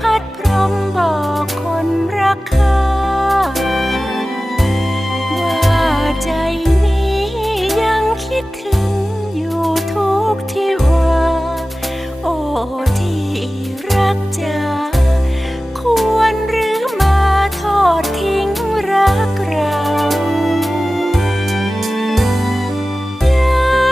พัดพร้อมบอกคนรักเขา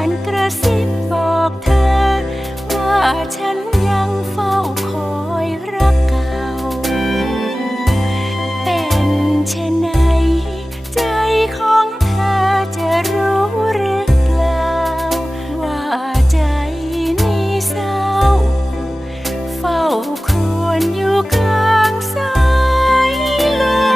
านกระซิบบอกเธอว่าฉัน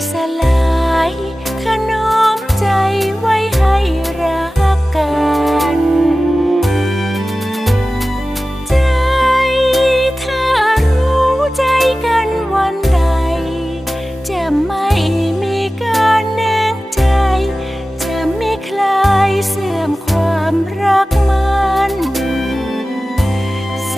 Salud.